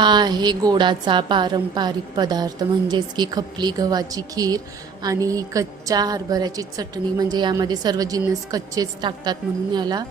हा आहे गोडाचा पारंपरिक पदार्थ म्हणजेच की खपली गव्हाची खीर आणि ही कच्च्या हरभऱ्याची चटणी म्हणजे यामध्ये सर्व जिन्नस कच्चेच टाकतात म्हणून याला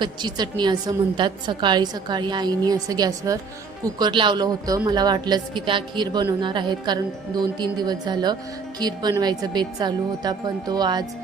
कच्ची चटणी असं म्हणतात. सकाळी सकाळी आईने असं गॅसवर कुकर लावलं होतं. मला वाटलंच की त्या खीर बनवणार आहेत कारण दोन तीन दिवस झालं खीर बनवायचं बेत चालू होता पण तो आज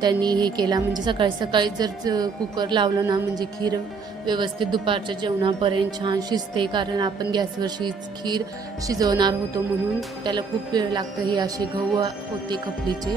त्यांनी हे केला. म्हणजे सकाळी सकाळी जर कुकर लावलं ना म्हणजे खीर व्यवस्थित दुपारच्या जेवणापर्यंत छान शिजते. कारण आपण गॅसवर शिज खीर शिजवणार होतो म्हणून त्याला खूप वेळ लागतं. हे असे गहू होते खपलीचे.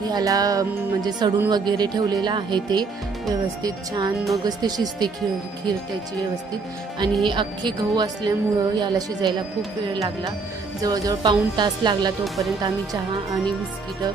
ह्याला म्हणजे सडून वगैरे ठेवलेलं आहे ते व्यवस्थित. छान मगच ते शिजते खीर खीर त्याची व्यवस्थित. आणि हे अख्खे गहू असल्यामुळं याला शिजायला खूप वेळ लागला. जवळजवळ पाऊण तास लागला तोपर्यंत आम्ही चहा आणि बिस्किटं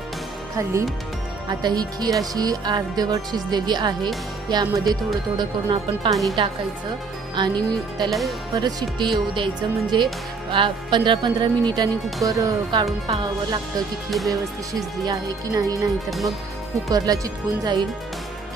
खाल्ली. आता ही खीर अशी अर्धवट शिजलेली आहे. यामध्ये थोडं थोडं करून आपण पाणी टाकायचं आणि त्याला परत शिट्टी येऊ द्यायचं. म्हणजे पंधरा पंधरा मिनिटांनी कुकर काढून पाहावं लागतं की खीर व्यवस्थित शिजली आहे की नाही. नाही तर मग कुकरला चिटकून जाईल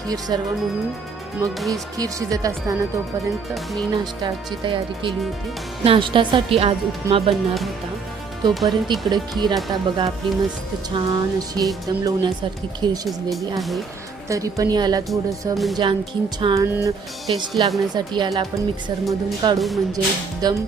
खीर सर्व म्हणून. मग मी खीर शिजत असताना तोपर्यंत मी नाश्त्याची तयारी केली होती. नाश्त्यासाठी आज उपमा बनणार होता. तोपर्यंत इकडं खीर आता बघा आपली मस्त छान अशी एकदम लोण्यासारखी खीर शिजलेली आहे. तरी पण याला थोडंसं म्हणजे आणखीन छान टेस्ट लागण्यासाठी याला आपण मिक्सरमधून काढू. म्हणजे एकदम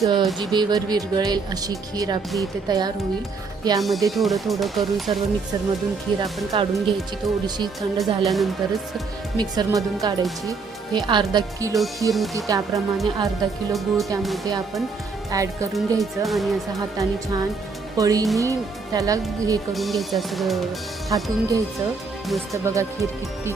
अ, जिभेवर विरघळेल अशी खीर आपली इथे तयार होईल. यामध्ये थोडं थोडं करून सर्व मिक्सरमधून खीर आपण काढून घ्यायची. थोडीशी थंड झाल्यानंतरच मिक्सरमधून काढायची. हे अर्धा किलो खीर होती त्याप्रमाणे अर्धा किलो गूळ त्यामध्ये आपण ॲड करून घ्यायचं आणि असं हाताने छान पळीने त्याला हे करून घ्यायचं असं हाटून घ्यायचं. मस्त बघा खीर किती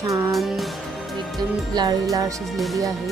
छान एकदम लाळी लाळ शिजलेली आहे.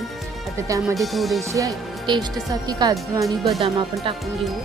आता त्यामध्ये थोडेसे टेस्टसाठी काजू आणि बदाम आपण टाकून घेऊ.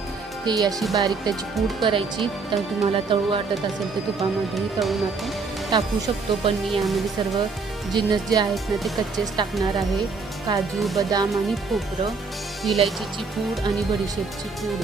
ते अशी बारीक त्याची पूड करायची. तर तुम्हाला तळू वाटत असेल तर तुपामध्येही तळून आपण टाकू शकतो. पण मी यामध्ये सर्व जिन्नस जे आहेत ना ते कच्चेच टाकणार आहे. काजू बदाम आणि खोबरं इलायचीची पूड आणि बडीशेपची पूड.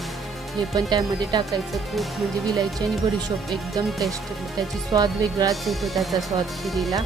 हे पण त्यामध्ये टाकायचं खूप म्हणजे विलायची आणि बडीशोप एकदम टेस्ट त्याची स्वाद वेगळाच येतो त्याचा स्वाद खिरीला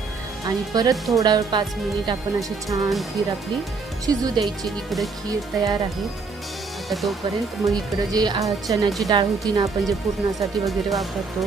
आणि परत थोडा वेळ पाच मिनिट आपण अशी छान खीर आपली शिजू द्यायची. इकडं खीर तयार आहे. आता तोपर्यंत मग इकडं जे चण्याची डाळ होती ना आपण जे पुरणासाठी वगैरे वापरतो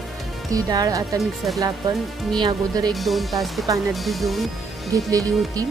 ती डाळ आता मिक्सरला आपण मी अगोदर एक दोन तास ते पाण्यात भिजवून घेतलेली होती.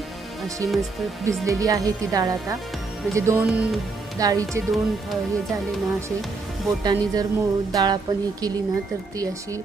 अशी मस्त भिजलेली आहे ती डाळ आता. म्हणजे दोन डाळीचे दोन हे झाले ना असे. बोटाने जर मो डाळ आपण हे केली ना तर ती अशी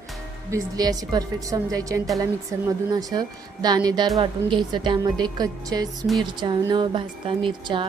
भिजली अशी परफेक्ट समजायची आणि त्याला मिक्सरमधून असं दाणेदार वाटून घ्यायचं. त्यामध्ये कच्चेच मिरच्या न भाजता मिरच्या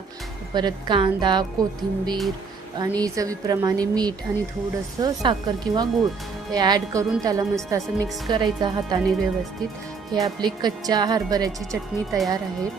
परत कांदा कोथिंबीर आणि चवीप्रमाणे मीठ आणि थोडंसं साखर किंवा गूळ हे ॲड करून त्याला मस्त असं मिक्स करायचं हाताने व्यवस्थित. हे आपली कच्च्या हरभऱ्याची चटणी तयार आहे.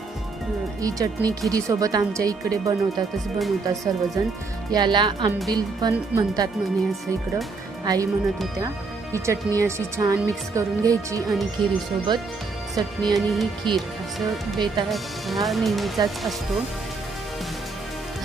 ही चटणी खिरीसोबत आमच्या इकडे बनवतातच बनवतात सर्वजण. याला आंबील पण म्हणतात म्हणे असं इकडं. आई म्हणत होत्या ही चटणी अशी छान मिक्स करून घ्यायची आणि खिरीसोबत चटणी आणि ही खीर. असं बेत हा नेहमीचाच असतो.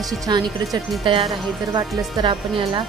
अशी छान इकडे चटणी तयार आहे. जर वाटलंच तर आपण याला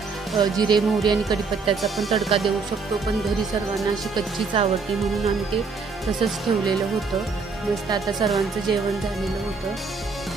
जिरे मोहरी आणि कढीपत्त्याचा पण तडका देऊ शकतो. पण घरी सर्वांना अशी कच्चीच आवडते म्हणून आम्ही ते तसंच ठेवलेलं होतं. मस्त आता सर्वांचं जेवण झालेलं होतं.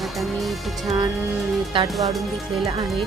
आता मी ते छान ताट वाढून घेतलेलं आहे.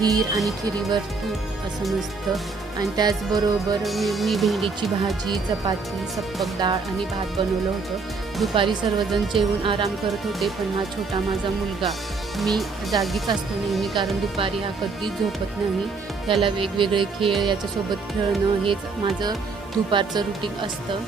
खीर आणि खिरीवर तूप असं नसतं. आणि त्याचबरोबर मी मी भेंडीची भाजी चपाती सप्पक डाळ आणि भात बनवलं होतं. दुपारी सर्वजण जेवून आराम करत होते पण हा छोटा माझा मुलगा. मी जागीच असतो नेहमी कारण दुपारी हा कधीच झोपत नाही. त्याला वेगवेगळे खेळ याच्यासोबत खेळणं हेच माझं दुपारचं रुटीन असतं.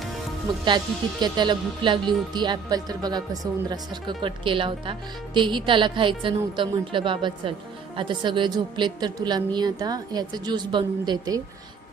मग त्याची तितक्या त्याला भूक लागली होती. ॲपल तर बघा कसं उंदरासारखं कट केला होता. तेही त्याला खायचं नव्हतं. म्हटलं बाबा चल. आता सगळे झोपलेत तर तुला मी आता याचा ज्यूस बनवून देते.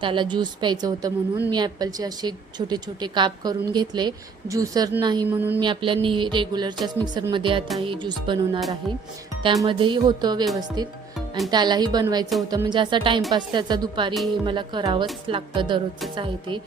त्याला ज्यूस प्यायचं होतं म्हणून मी ॲपलचे असे छोटे छोटे काप करून घेतले. ज्युसर नाही म्हणून मी आपल्या नि रेग्युलरच्याच मिक्सरमध्ये आता हे ज्यूस बनवणार आहे. त्यामध्येही होतं व्यवस्थित. आणि त्यालाही बनवायचं होतं. म्हणजे असा टाईमपास त्याचा दुपारी हे मला करावंच लागतं. दररोजच आहे ते.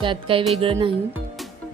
त्यात काही वेगळं नाही.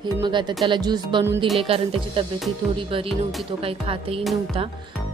हे मग आता त्याला ज्यूस बनवून दिले कारण त्याची तब्येतही थोडी बरी नव्हती. तो काही खातही नव्हता.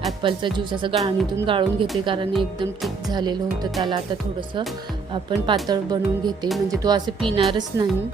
ॲपलचा ज्यूस असं गाळणीतून गाळून घेते कारण एकदम थिक झालेलं होतं त्याला. आता थोडंसं आपण पातळ बनवून घेते. म्हणजे तो असं पिणारच नाही.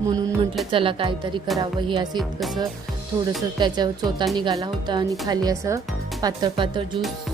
म्हणून म्हटलं चला काहीतरी करावं. हे असं इतकंसं थोडंसं त्याच्यावर चोता निघाला होता आणि खाली असं पातळ पातळ ज्यूस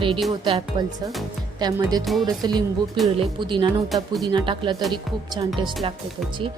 रेडी होतं ॲपलचं. त्यामध्ये थोडंसं लिंबू पिळले. पुदिना नव्हता. पुदिना टाकला तरी खूप छान टेस्ट लागते त्याची.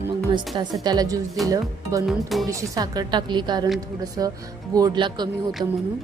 मग मस्त असं त्याला ज्यूस दिलं. बनवून थोडीशी साखर टाकली कारण थोडंसं गोडला कमी होतं म्हणून.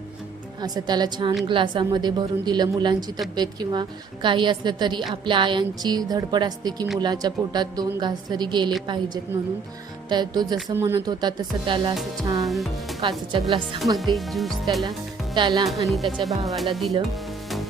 असं त्याला छान ग्लासामध्ये भरून दिलं. मुलांची तब्येत किंवा काही असलं तरी आपल्या आयांची धडपड असते की मुलाच्या पोटात दोन घास तरी गेले पाहिजेत म्हणून. तर तो जसं म्हणत होता तसं त्याला असं छान काचेच्या ग्लासामध्ये ज्यूस त्याला त्याला आणि त्याच्या भावाला दिलं.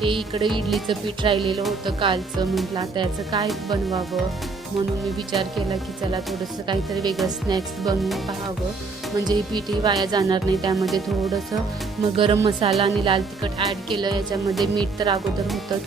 हे इकडं इडलीचं पीठ राहिलेलं होतं कालचं. म्हटलं आता याचं काय बनवावं? म्हणून मी विचार केला की चला थोडंसं काहीतरी वेगळं स्नॅक्स बनवून पाहावं. म्हणजे ही पीठही वाया जाणार नाही त्यामध्ये थोडंसं मग गरम मसाला आणि लाल तिखट ॲड केलं याच्यामध्ये मीठ तर अगोदर होतंच.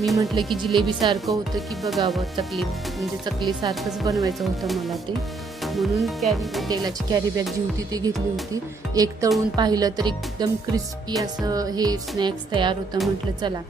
मी म्हटलं की जिलेबीसारखं होतं की बघावं चकली म्हणजे चकलीसारखंच बनवायचं होतं मला ते. म्हणून कॅरी तेलाची कॅरी बॅग जी होती ती घेतली होती. एक तळून पाहिलं तर एकदम क्रिस्पी असं हे स्नॅक्स तयार होतं. म्हटलं चला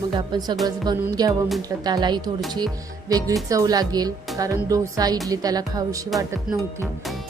मग आपण सगळंच बनवून घ्यावं म्हटलं. त्यालाही थोडीशी वेगळी चव लागेल कारण डोसा इडली त्याला खाऊशी वाटत नव्हती.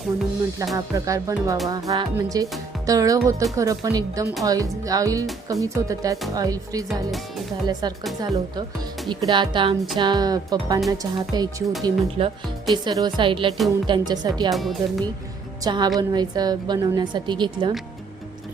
म्हणून म्हटलं हा प्रकार बनवावा. हा म्हणजे तळं होतं खरं पण एकदम ऑइल ऑइल कमीच होतं त्यात. ऑइल फ्री झाले झाल्यासारखंच झालं होतं. इकडं आता आमच्या पप्पांना चहा प्यायची होती म्हटलं. ते सर्व साईडला ठेवून त्यांच्यासाठी अगोदर मी चहा बनवायचं बनवण्यासाठी घेतलं.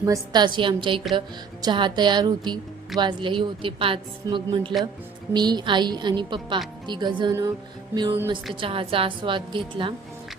मस्त अशी आमच्या इकडं चहा तयार होती. वाजलेही होते पाच. मग म्हटलं मी आई आणि पप्पा तिघंजणं मिळून मस्त चहाचा आस्वाद घेतला.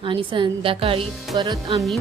आणि संध्याकाळी परत आम्ही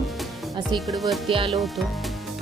असं इकडं वरती आलो होतो.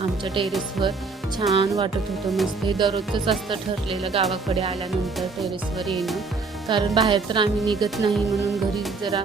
आमच्या टेरेसवर छान वाटत होतं मस्त. हे दररोजच असतं ठरलेलं गावाकडे आल्यानंतर टेरेसवर येणं. कारण बाहेर तर आम्ही निघत नाही म्हणून घरी जरा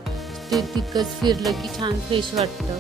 ते तितकंच फिरलं की छान फ्रेश वाटतं.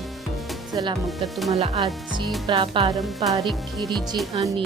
चला मग तर तुम्हाला आजची प्रा पारंपरिक खिरीची आणि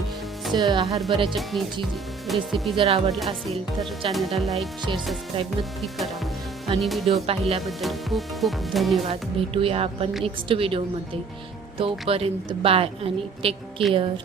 च- हरभरा चटणीची रेसिपी जर आवडला असेल तर चॅनलला लाईक शेअर सबस्क्राईब नक्की करा. आणि व्हिडिओ पाहिल्याबद्दल खूप खूप धन्यवाद. भेटूया आपण नेक्स्ट व्हिडिओमध्ये तोपर्यंत बाय आणि टेक केअर